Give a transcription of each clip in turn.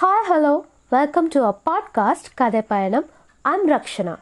Hi, hello. Welcome to our podcast, Payanam. I'm Rakshana.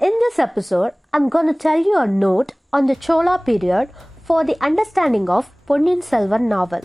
In this episode, I'm going to tell you a note on the Chola period for the understanding of Ponniyin Selvan novel.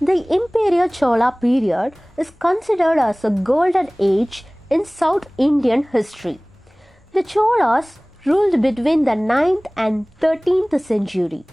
The Imperial Chola period is considered as a golden age in South Indian history. The Cholas ruled between the 9th and 13th century.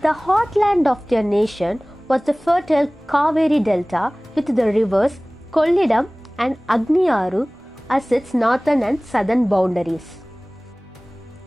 The heartland of their nation was the fertile Kaveri Delta with the rivers Kollidam and Agniyaru as its northern and southern boundaries.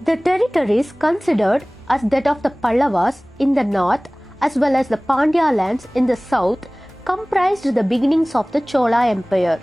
The territories considered as that of the Pallavas in the north as well as the Pandya lands in the south comprised the beginnings of the Chola Empire.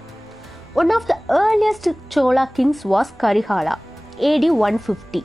One of the earliest Chola kings was Karihala, AD 150,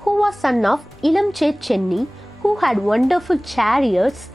who was son of Ilamche Chenni, who had wonderful chariots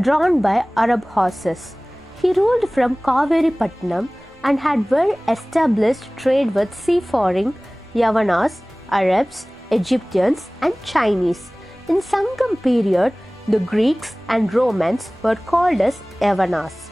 drawn by Arab horses. He ruled from Kaveri Patnam and had well established trade with seafaring Yavanas, Arabs, Egyptians, and Chinese. In Sangam period, the Greeks and Romans were called as Yavanas.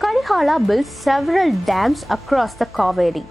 Karihala built several dams across the Kaveri.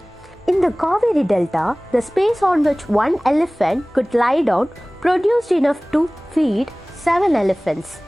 In the Kaveri Delta, the space on which one elephant could lie down produced enough to feed seven elephants.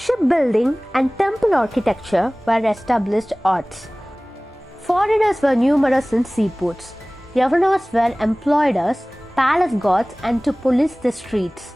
Shipbuilding and temple architecture were established arts. Foreigners were numerous in seaports. Yavanas were employed as palace guards and to police the streets.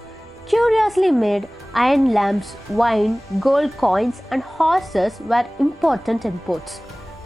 Curiously made iron lamps, wine, gold coins, and horses were important imports.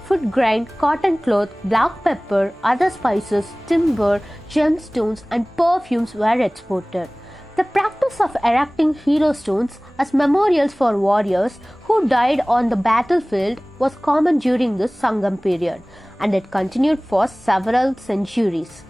Food grain, cotton cloth, black pepper, other spices, timber, gemstones, and perfumes were exported. The practice of erecting hero stones as memorials for warriors who died on the battlefield was common during the Sangam period and it continued for several centuries.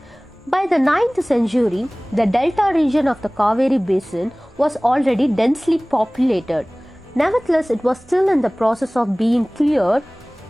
By the 9th century, the delta region of the Kaveri basin was already densely populated. Nevertheless, it was still in the process of being cleared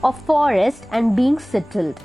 of forest and being settled.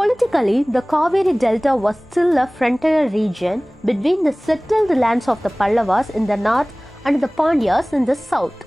Politically, the Kaveri Delta was still a frontier region between the settled lands of the Pallavas in the north and the Pandyas in the south.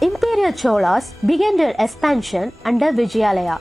Imperial Cholas began their expansion under Vijayalaya,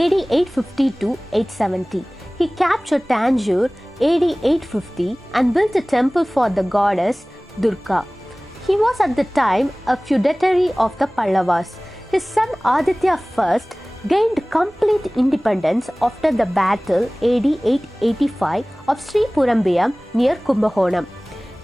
AD 850 to 870. He captured Tanjore AD 850 and built a temple for the goddess Durga. He was at the time a feudatory of the Pallavas. His son Aditya I gained complete independence after the battle AD 885 of Sri Purambiyam near Kumbakonam.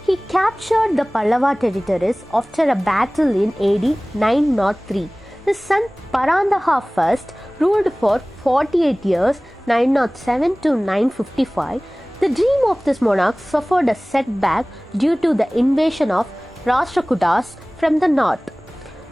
He captured the Pallava territories after a battle in AD 903. His son Parandaha I ruled for 48 years 907 to 955. The dream of this monarch suffered a setback due to the invasion of Rashtrakutas from the north.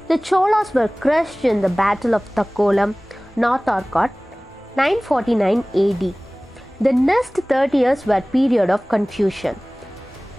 The Cholas were crushed in the Battle of Takkolam, North Arcot, 949 AD. The next 30 years were period of confusion.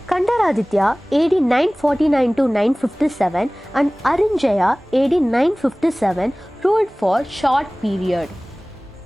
Kandaraditya AD 949 to 957 and Arinjaya AD 957 ruled for short period.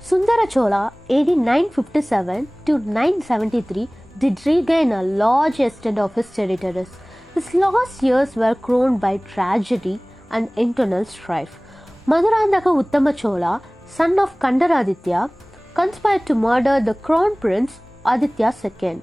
Sundara Chola AD 957 to 973 did regain a large extent of his territories. His last years were crowned by tragedy and internal strife. Madurandaka Uttama Chola, son of Kandaraditya, conspired to murder the crown prince Aditya II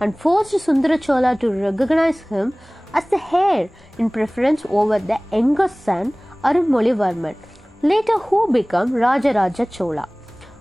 and forced Sundarachola to recognize him as the heir in preference over the younger son Arunmolivarman, later who became Rajaraja Chola.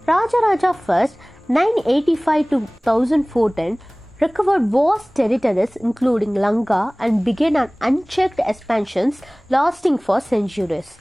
Rajaraja first 985 to 1014 recovered vast territories including Lanka and began an unchecked expansions lasting for centuries.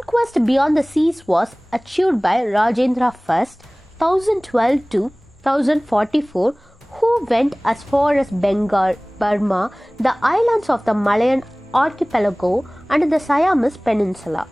Conquest beyond the seas was achieved by Rajendra I 1012 to 1044 who went as far as Bengal, Burma, the islands of the Malayan archipelago, and the Siamese Peninsula.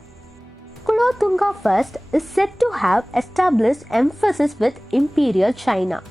Kulothunga I is said to have established emphasis with Imperial China.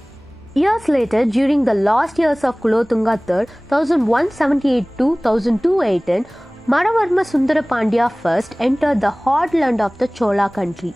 Years later, during the last years of Kulothunga III, 1178 to 1218, Maravarma Sundara Pandya I entered the heartland of the Chola country.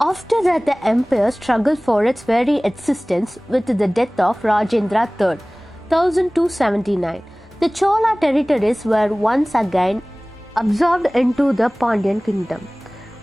After that, the empire struggled for its very existence with the death of Rajendra III, 1279. The Chola territories were once again absorbed into the Pandyan kingdom.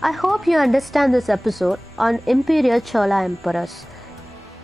I hope you understand this episode on Imperial Chola Emperors.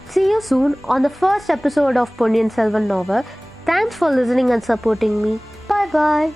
See you soon on the first episode of Ponniyin Selvan novel. Thanks for listening and supporting me. Bye bye.